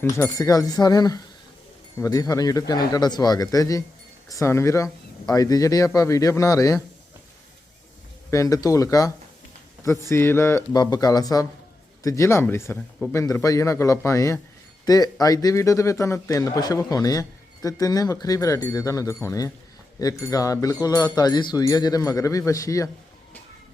ਹਾਂਜੀ, ਸਤਿ ਸ਼੍ਰੀ ਅਕਾਲ ਜੀ ਸਾਰਿਆਂ ਨੂੰ। ਵਧੀਆ ਫਾਰਮ YouTube ਚੈਨਲ ਤੁਹਾਡਾ ਸਵਾਗਤ ਹੈ ਜੀ। ਕਿਸਾਨ ਵੀਰੋ, ਅੱਜ ਦੀ ਜਿਹੜੀ ਆਪਾਂ ਵੀਡੀਓ ਬਣਾ ਰਹੇ ਆ ਪਿੰਡ ਧੂਲਕਾ, ਤਹਿਸੀਲ ਬਾਬਾ ਕਾਲਾ ਸਾਹਿਬ ਤੇ ਜ਼ਿਲ੍ਹਾ ਅੰਮ੍ਰਿਤਸਰ। ਭੁਪਿੰਦਰ ਭਾਈ ਇਹਨਾਂ ਕੋਲ ਆਪਾਂ ਆਏ ਆ ਤੇ ਅੱਜ ਦੀ ਵੀਡੀਓ ਦੇ ਵਿੱਚ ਤੁਹਾਨੂੰ ਤਿੰਨ ਪਸ਼ੂ ਵਿਖਾਉਣੇ ਆ ਤੇ ਤਿੰਨੇ ਵੱਖਰੀ ਵੈਰਾਈਟੀ ਦੇ ਤੁਹਾਨੂੰ ਦਿਖਾਉਣੇ ਆ। ਇੱਕ ਗਾਂ ਬਿਲਕੁਲ ਤਾਜੀ ਸੂਈ ਆ, ਜਿਹਦੇ ਮਗਰ ਵੀ ਵੱਛੀ ਆ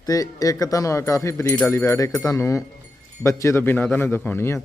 ਤੇ ਇੱਕ ਤੁਹਾਨੂੰ ਕਾਫੀ ਬਰੀਡ ਵਾਲੀ ਵੈੜ ਇੱਕ ਤੁਹਾਨੂੰ ਬੱਚੇ ਤੋਂ ਬਿਨਾ ਤੁਹਾਨੂੰ ਦਿਖਾਉਣੀ ਆ।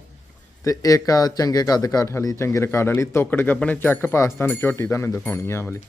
ਤੇ ਇੱਕ ਆ ਚੰਗੇ ਕੱਦ ਕਾਠ ਵਾਲੀ ਚੰਗੇ ਰਿਕਾਰਡ ਵਾਲੀ ਤੋਕੜ ਗੱਬਣੇ ਚੱਕ ਪਾਸ ਤੁਹਾਨੂੰ ਝੋਟੀ ਤੁਹਾਨੂੰ ਦਿਖਾਉਣੀ ਆ ਵਾਲੀ।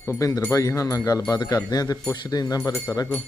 ਭੁਪਿੰਦਰ ਭਾਈ ਇਹਨਾਂ ਨਾਲ ਗੱਲਬਾਤ ਕਰਦੇ ਆ ਤੇ ਪੁੱਛਦੇ ਇਹਨਾਂ ਬਾਰੇ ਸਾਰਾ ਕੁਝ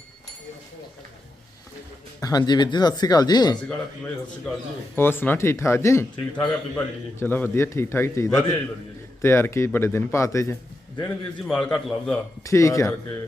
ਹਾਂਜੀ ਵੀਰ ਜੀ ਸਤਿ ਸ਼੍ਰੀ ਅਕਾਲ ਜੀ। ਸਤਿ ਸ਼੍ਰੀ ਅਕਾਲ ਆਪੀ ਭਾਈ ਸਤਿ ਸ਼੍ਰੀ ਅਕਾਲ ਜੀ। ਹੋਰ ਸੁਣਾ ਠੀਕ ਠਾਕ ਜੀ? ਠੀਕ ਠਾਕ ਆਪੀ ਭਾਜੀ ਜੀ। ਚਲੋ ਵਧੀਆ ਠੀਕ ਠਾਕ ਚਾਹੀਦਾ। ਵਧੀਆ ਜੀ ਵਧੀਆ ਜੀ। ਤੇ ਯਾਰ ਕੀ ਬੜੇ ਦਿਨ ਪਾਤੇ ਜੇ? ਦਿਨ ਵੀਰ ਜੀ ਮਾਲ ਘੱਟ ਲੱਭਦਾ। ਠੀਕ ਤਾਂ ਆ। ਕਰਕੇ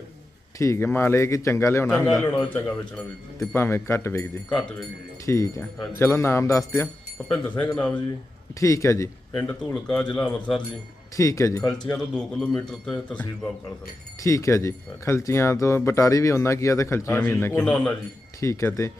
ਠੀਕ ਹੈ ਮਾਲ ਇਹ ਕਿ ਚੰਗਾ ਲਿਆਉਣਾ ਚੰਗਾ ਹੁੰਦਾ। ਲੈਣਾ ਚੰਗਾ ਵੇਚਣਾ ਵੀਰ ਜੀ ਤੇ ਭਾਵੇਂ ਘੱਟ ਵਿਕ ਜੇ। ਘੱਟ ਵੇਚ ਜੀ। ਠੀਕ ਹੈ। ਹਾਂਜੀ। ਚਲੋ ਨਾਮ ਦੱਸ ਦਿਓ। ਭਪਿੰਦਰ ਸਿੰਘ ਨਾਮ ਜੀ। ਠੀਕ ਹੈ ਜੀ। ਪਿੰਡ ਧੂਲਕਾ ਜ਼ਿਲ੍ਹਾ ਅੰਮ੍ਰਿਤਸਰ ਜੀ। ਠੀਕ ਹੈ ਜੀ। ਖਲਚੀਆਂ ਤੋਂ 2 ਕਿਲੋਮੀਟਰ ਤੇ ਤਹਿਸੀਲ ਬਾਬਕਲ ਸਰ ਠੀਕ ਹੈ ਜੀ। ਖਲਚੀਆਂ ਤੋਂ ਬਟਾਰੀ ਵੀ ਉਹਨਾਂ ਕੀ ਆ ਤੇ ਖਲਚੀਆਂ ਵੀ ਉਹਨਾਂ ਕੀ ਉਹਨਾਂ ਉਹਨਾਂ ਜੀ। ਠੀਕ ਹੈ ਤੇ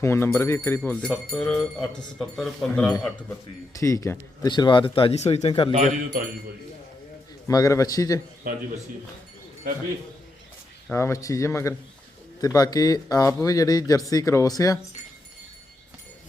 ਫੋਨ ਨੰਬਰ ਵੀ ਇੱਕ ਵਾਰੀ ਬੋਲ ਦਿਓ। 70 877 15 832 ਜੀ ਠੀਕ ਹੈ। ਤੇ ਸ਼ੁਰੂਆਤ ਤਾਜੀ ਸੋਈ ਤੋਂ ਹੀ ਕਰ ਲਈਏ। ਤਾਜੀ ਤੋਂ ਤਾਜੀ ਕੋਈ ਮਗਰ ਵੱਛੀ ਜੇ। ਹਾਂਜੀ ਵਸੀ ਹੈਪੀ? ਆ ਵੱਛੀ ਜੇ ਮਗਰ। ਤੇ ਬਾਕੀ ਆਪ ਵੀ ਜਿਹੜੀ ਜਰਸੀ ਕ੍ਰੋਸ ਆ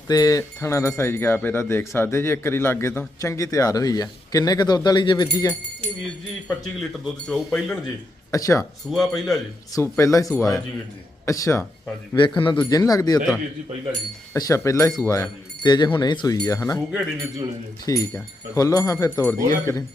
ਤੇ ਥਣਾ ਦਾ ਸਾਈਜ਼ ਗੈਪ ਇਹਦਾ ਦੇਖ ਸਕਦੇ ਜੀ ਇੱਕ ਵਾਰੀ ਲਾਗੇ ਤੋਂ। ਚੰਗੀ ਤਿਆਰ ਹੋਈ ਆ। ਕਿੰਨੇ ਕ ਦੁੱਧ ਵਾਲੀ ਜੇ ਵਿੱਧੀ ਆ? ਇਹ ਵੀਰ ਜੀ 25 ਕੁ ਲੀਟਰ ਦੁੱਧ ਚੋਊ ਪਹਿਲਣ ਜੀ। ਅੱਛਾ। ਸੂਆ ਪਹਿਲਾ ਜੀ। ਸੂ ਪਹਿਲਾ ਹੀ ਸੂਆ ਆ। ਹਾਂਜੀ ਵੀਰ ਜੀ। ਅੱਛਾ। ਹਾਂਜੀ। ਵੇਖਣ ਨੂੰ ਦੂਜੇ ਨਹੀਂ ਲੱਗਦੀ ਨਹੀਂ ਉਤਰਾ ਵੀਰ ਜੀ ਪਹਿਲਾ ਜੀ। ਅੱਛਾ ਪਹਿਲਾ ਹੀ ਸੂਆ ਆ। ਤੇ ਅਜੇ ਹੁਣੇ ਹੀ ਸੂਈ ਆ ਹਨਾ? ਵੀਰ ਜੀ ਹੋਣੀ ਜੀ। ਠੀਕ ਆ। ਖੋਲੋ ਹਾਂ ਫਿਰ ਤੋੜ ਦਈਏ ਕਰੇ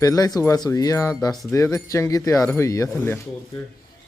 ਪਹਿਲਾ ਹੀ ਸੂਆ ਸੂਈ ਆ ਦੱਸ ਦੇ ਤੇ ਚੰਗੀ ਤਿਆਰ ਹੋਈ ਆ ਥੱਲੇ। ਤੋੜ ਕੇ।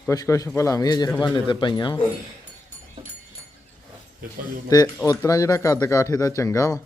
ਕੁਛ ਕੁਛ ਭਲਾ ਵੀ ਅਜੇ ਹਵਾਲੇ ਤੇ ਪਈਆਂ ਵਾ। ਤੇ ਉਤਰਾ ਜਿਹੜਾ ਕੱਦ ਕਾਠੇ ਦਾ ਚੰਗਾ ਵਾ।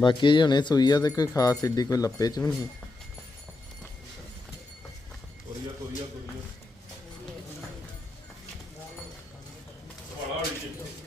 ਬਾਕੀ ਜੇ ਹੁਣੇ ਸੂਈ ਆ ਤੇ ਕੋਈ ਖਾਸ ਏਡੀ ਕੋਈ ਲੱਪੇ ਚ ਵੀ ਨਹੀਂ। ਤੋਰੀਆ ਤੋਰੀਆ ਤੋਰੀਆ।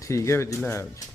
ਠੀਕ ਹੈ ਵੀਰ ਜੀ ਲੈ ਆਓ ਜੀ।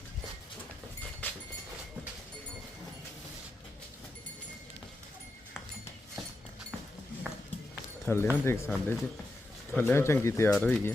ਥੱਲੇ ਨੂੰ ਦੇਖ ਸਾਡੇ ਜੀ ਥੱਲੇ ਚੰਗੀ ਤਿਆਰ ਹੋਈ ਹੈ।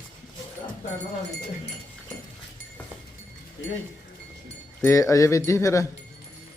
ਤੇ ਅਜੇ ਵੀਰ ਜੀ ਫਿਰ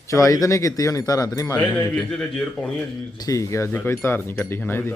ਚਵਾਈ ਤਾਂ ਨਹੀਂ ਕੀਤੀ ਹੋਣੀ ਧਾਰਾਂ ਤਾਂ ਨਹੀਂ ਨਹੀਂ ਨਹੀਂ ਮਾਰੀ ਵੀਰ ਜੀ ਨੇ ਜੇਰ ਪਾਉਣੀ ਹੈ ਜੀ। ਵੀਰ ਜੀ ਠੀਕ ਹੈ ਅਜੇ ਕੋਈ ਧਾਰ ਨਹੀਂ ਕੱਢੀ ਹਨਾ ਇਹਦੀ।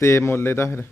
ਤੇ ਮੁੱਲ ਇਹਦਾ ਫਿਰ?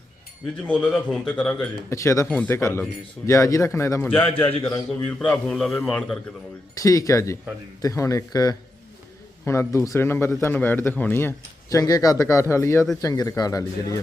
ਵੀਰ ਜੀ ਮੁੱਲ ਦਾ ਫੋਨ ਤੇ ਕਰਾਂਗੇ ਜੀ। ਅੱਛਾ ਇਹਦਾ ਫੋਨ ਤੇ ਕਰ ਲਓਗੇ ਜਾਇਜ਼ ਹੀ ਰੱਖਣਾ ਇਹਦਾ ਮੁੱਲ? ਜੈ ਜੈ ਜੀ ਕਰਾਂਗੇ। ਕੋਈ ਵੀਰ ਭਰਾ ਫੋਨ ਲਾਵੇ ਮਾਨ ਕਰਕੇ ਦਵਾਂਗੇ ਜੀ। ਠੀਕ ਹੈ ਜੀ। ਤੇ ਹੁਣ ਇੱਕ ਹੁਣ ਆਹ ਦੂਸਰੇ ਨੰਬਰ ਤੇ ਤੁਹਾਨੂੰ ਵੈਡ ਦਿਖਾਉਣੀ ਆ। ਚੰਗੇ ਕੱਦ ਕਾਠ ਵਾਲੀ ਆ ਤੇ ਚੰਗੇ ਰਿਕਾਰਡ ਵਾਲੀ ਜਿਹੜੀ ਆ।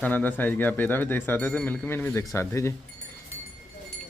ਖਾਣਾ ਦਾ ਸਾਈਜ਼ ਗਿਆ ਇਹਦਾ ਵੀ ਦੇਖ ਸਕਦੇ ਤੇ ਮਿਲਕ ਮੀਨ ਵੀ ਦੇਖ ਸਕਦੇ ਜੀ।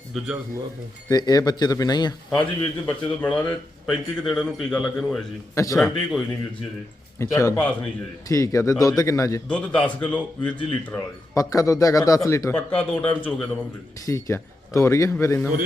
ਦੂਜਾ ਸੂਆ। ਤੇ ਇਹ ਬੱਚੇ ਤੋਂ ਬਿਨਾਂ ਹੀ ਆ? ਹਾਂਜੀ ਵੀਰ ਜੀ ਬੱਚੇ ਤੋਂ ਬਣਾ ਦੇ 35 ਕਿ ਦਿਨਾਂ ਨੂੰ ਟੀਕਾ ਲੱਗੇ ਨੂੰ ਹੋਇਆ ਜੀ। ਗਾਰੰਟੀ ਕੋਈ ਨਹੀਂ ਵੀਰ ਜੀ ਅੱਛਾ। ਚੈੱਕ ਪਾਸ ਨਹੀਂ ਜੀ। ਠੀਕ ਹੈ ਤੇ ਦੁੱਧ ਕਿੰਨਾ ਜੀ? ਦੁੱਧ 10 ਕਿਲੋ ਵੀਰ ਜੀ ਲੀਟਰ ਵਾਲਾ ਜੀ। ਪੱਕਾ ਦੁੱਧ ਹੈਗਾ 10 ਲੀਟਰ? ਪੱਕਾ ਦੋ ਟਾਈਮ ਚੋਗੇ ਦਵਾਂਗੇ ਜੀ। ਠੀਕ ਹੈ ਤੋਰੀਏ ਫਿਰ ਇਹਨੂੰ?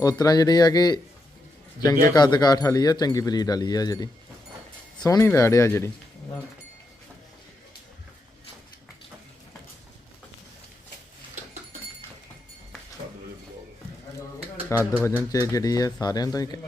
ਉਸ ਤਰ੍ਹਾਂ ਜਿਹੜੀ ਆ ਕਿ ਚੰਗੇ ਕੱਦ ਕਾਠ ਵਾਲੀ ਆ ਚੰਗੀ ਬਰੀਡ ਵਾਲੀ ਆ ਜਿਹੜੀ। ਸੋਹਣੀ ਵੈੜ ਆ ਜਿਹੜੀ। ਕੱਦ ਵਜਨ ਚ ਜਿਹੜੀ ਹੈ ਸਾਰਿਆਂ ਤੋਂ ਹੀ ਕ-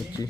ਉੱਚੀ।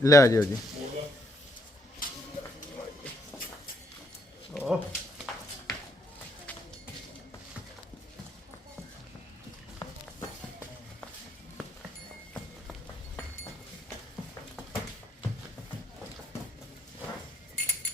ਲੈ ਜਾਓ ਜੀ।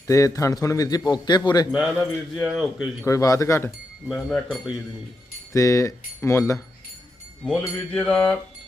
ਤੇ ਥਣ ਥਣ ਵੀਰ ਜੀ ਓਕੇ ਪੂਰੇ? ਮੈਂ ਨਾ ਵੀਰ ਜੀ ਆ ਓਕੇ ਜੀ। ਕੋਈ ਬਾਤ ਘਟ? ਮੈਂ ਨਾ 1 ਰੁਪਏ ਦੀ ਨਹੀਂ। ਤੇ ਮੁੱਲ? ਮੁੱਲ ਵੀਰ ਜੀ ਦਾ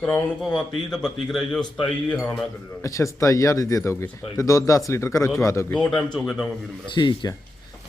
ਕਰਾਉਣ ਨੂੰ ਭਾਵੇਂ 30 ਤੇ 32 ਕਰਾਈ ਜੋ 27 ਦੀ ਹਾਂ ਨਾ ਕਰ ਦਾਂਗੇ ਅੱਛਾ 27000 ਦੀ ਦੇ ਦੋਗੇ ਤੇ ਦੁੱਧ 10 ਲੀਟਰ ਘਰੋਂ ਚਵਾ ਦੋਗੇ। ਦੋ ਟਾਈਮ ਚੋਗੇ ਦਵਾਂਗੇ ਵੀਰ ਮੇਰਾ। ਠੀਕ ਹੈ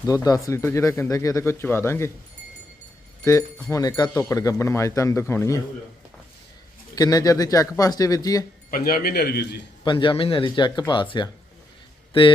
ਦੁੱਧ 10 ਲੀਟਰ ਜਿਹੜਾ ਕਹਿੰਦਾ ਕਿ ਇਹਦੇ ਕੋਲ ਚਵਾ ਦਾਂਗੇ। ਤੇ ਹੁਣ ਇੱਕ ਆ ਤੋਕੜ ਗੱਬਣ ਮਾਜ ਤੁਹਾਨੂੰ ਦਿਖਾਉਣੀ ਹੈ ਕਿੰਨੇ ਚਿਰ ਦੀ ਚੱਕ ਪਾਸ ਤੇ ਵੀਰ ਜੀ ਇਹ? ਪੰਜਾਂ ਮਹੀਨਿਆਂ ਦੀ ਵੀਰ ਜੀ। ਪੰਜਾਂ ਮਹੀਨਿਆਂ ਦੀ ਚੱਕ ਪਾਸ ਆ। ਤੇ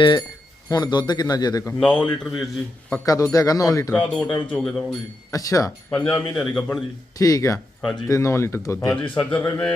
ਹੁਣ ਦੁੱਧ ਕਿੰਨਾ ਜੀ ਇਹਦੇ ਕੋਲ? 9 ਲੀਟਰ ਵੀਰ ਜੀ। ਪੱਕਾ ਦੁੱਧ ਹੈਗਾ 9 ਲੀਟਰ? ਕਾ ਦੋ ਟਾਈਮ ਚੋਗੇ ਦਵਾਂਗੇ ਜੀ। ਅੱਛਾ। ਪੰਜਾਂ ਮਹੀਨਿਆਂ ਦੀ ਗੱਭਣ ਜੀ। ਠੀਕ ਆ। ਹਾਂਜੀ। ਤੇ 9 ਲੀਟਰ ਦੁੱਧ। ਹਾਂਜੀ ਸੱਜਰ ਨੇ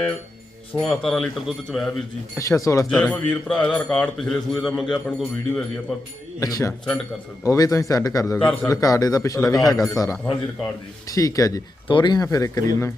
16 17 ਲੀਟਰ ਦੁੱਧ ਚਵਾਇਆ ਵੀਰ ਜੀ। ਅੱਛਾ 16 ਜੇ 17 ਕੋਈ ਵੀਰ ਭਰਾ ਇਹਦਾ ਰਿਕਾਰਡ ਪਿਛਲੇ ਸੂਏ ਦਾ ਮੰਗਿਆ ਆਪਾਂ ਕੋਈ ਵੀਡੀਓ ਹੈਗੀ ਆਪਾਂ ਅੱਛਾ। ਸੈਂਡ ਕਰ ਸਕਦੇ ਉਹ ਵੀ ਤੁਸੀਂ ਸੈੱਡ ਕਰ ਦੋਗੇ। ਰਿਕਾਰਡ ਇਹਦਾ ਪਿਛਲਾ ਵੀ ਹੈਗਾ ਸਾਰਾ। ਹਾਂਜੀ ਰਿਕਾਰਡ ਜੀ। ਠੀਕ ਹੈ ਜੀ। ਤੋਰੀ ਹਾਂ ਫਿਰ ਇੱਕ ਰੀ ਨੂੰ।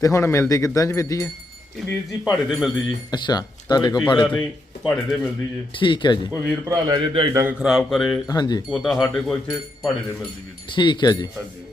ਤੇ ਹੁਣ ਮਿਲਦੀ ਕਿੱਦਾਂ ਜੀ ਵਿਧੀ ਹੈ? ਇਹ ਵੀਰ ਜੀ ਪਹਾੜੇ ਤੇ ਮਿਲਦੀ ਜੀ। ਅੱਛਾ ਤੁਹਾਡੇ ਕੋਲ ਟੀਕਾ ਤੇ। ਪਹਾੜੇ ਤੇ ਮਿਲਦੀ ਜੀ। ਠੀਕ ਹੈ ਜੀ। ਕੋਈ ਵੀਰ ਭਰਾ ਲੈ ਜੇ ਦਿਹਾੜੀ ਡੰਗ ਖਰਾਬ ਕਰੇ ਹਾਂਜੀ। ਉਦਾਂ ਸਾਡੇ ਕੋਲ ਇੱਥੇ ਪਹਾੜੇ ਤੇ ਮਿਲਦੀ ਜੀ। ਠੀਕ ਹੈ ਜੀ। ਹਾਂਜੀ।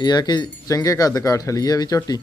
ਇਹ ਆ ਕਿ ਚੰਗੇ ਕੱਦ ਕਾਠ ਵਾਲੀ ਆ ਵੀ ਝੋਟੀ।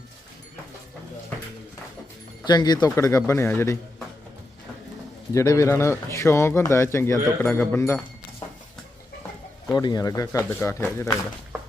ਚੰਗੀ ਤੋਕੜ ਗੱਬਣ ਆ ਜਿਹੜੀ। ਜਿਹੜੇ ਵੀਰਾਂ ਨੂੰ ਸ਼ੌਂਕ ਹੁੰਦਾ ਹੈ ਚੰਗੀਆਂ ਤੋਕੜਾਂ ਗੱਬਣ ਦਾ। ਘੋੜੀਆਂ ਲੱਗਾ ਕੱਦ ਕਾਠ ਆ ਜਿਹੜਾ ਇਹਦਾ।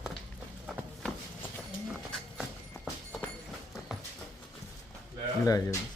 ਲੈ ਜਾਓ ਜੀ।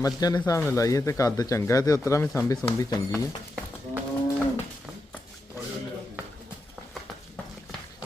ਮੱਝਾਂ ਦੇ ਹਿਸਾਬ ਨਾਲ ਲਾਈਏ ਤੇ ਕੱਦ ਚੰਗਾ ਹੈ ਤੇ ਉਤਰਾ ਵੀ ਸੰਭੀ ਸੁੰਭੀ ਚੰਗੀ ਹੈ।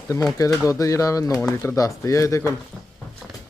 ਤੇ ਮੌਕੇ ਤੇ ਦੁੱਧ ਜਿਹੜਾ 9 ਲੀਟਰ ਦੱਸਦੇ ਆ ਇਹਦੇ ਕੋਲ।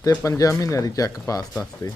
ਤੇ 5 ਮਹੀਨਿਆਂ ਦੀ ਚੈੱਕ ਪਾਸ ਦੱਸਦੇ।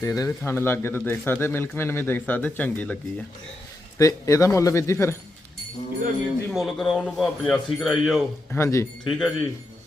ਤੇ ਇਹਦੇ ਵੀ ਥਣ ਲੱਗੇ ਤੇ ਦੇਖ ਸਕਦੇ ਮਿਲਕਮੈਨ ਵੀ ਦੇਖ ਸਕਦੇ, ਚੰਗੀ ਲੱਗੀ ਆ। ਤੇ ਇਹਦਾ ਮੁੱਲ ਵੀ ਜੀ ਫਿਰ? ਇਹਦਾ ਵੀਰ ਜੀ ਮੁੱਲ ਕਰਾਉਣ ਨੂੰ ਭਾ 85 ਕਰਾਈ ਜਾਓ। ਹਾਂਜੀ। ਠੀਕ ਹੈ ਜੀ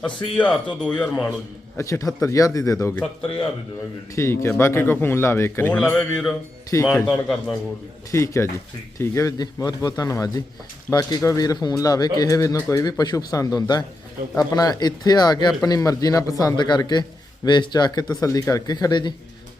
80000 ਤੋਂ 2000 ਮਾਣੋ ਜੀ। ਅੱਛਾ 78000 ਦੀ ਦੇ ਦੋਗੇ? 70000 ਦੇ ਦੇਵਾਂਗੇ ਵੀਰ ਜੀ। ਠੀਕ ਹੈ ਬਾਕੀ ਕੋ ਫੋਨ ਲਾਵੇ ਇੱਕ ਵਾਰੀ ਫੋਨ ਹਨਾ। ਲਾਵੇ ਵੀਰ ਠੀਕ ਹੈ ਮਾਨਤਾਨ ਕਰਦਾ ਹੋਰ ਜੀ। ਠੀਕ ਹੈ ਜੀ। ਠੀਕ। ਹੈ ਵੀਰ ਜੀ ਬਹੁਤ ਬਹੁਤ ਧੰਨਵਾਦ ਜੀ। ਬਾਕੀ ਕੋਈ ਵੀਰ ਫੋਨ ਲਾਵੇ ਕਿਸੇ ਵੀਰ ਨੂੰ ਕੋਈ ਵੀ ਪਸ਼ੂ ਪਸੰਦ ਹੁੰਦਾ ਹੈ ਆਪਣਾ ਇੱਥੇ ਆ ਕੇ ਆਪਣੀ ਮਰਜ਼ੀ ਨਾਲ ਪਸੰਦ ਕਰਕੇ ਵੇਚ ਚਾ ਕੇ ਤਸੱਲੀ ਕਰਕੇ ਖੜੇ ਜੀ।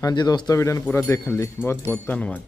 ਹਾਂਜੀ ਦੋਸਤੋ ਵੀਡੀਓ ਨੂੰ ਪੂਰਾ ਦੇਖਣ ਲਈ ਬਹੁਤ ਬਹੁਤ ਧੰਨਵਾਦ।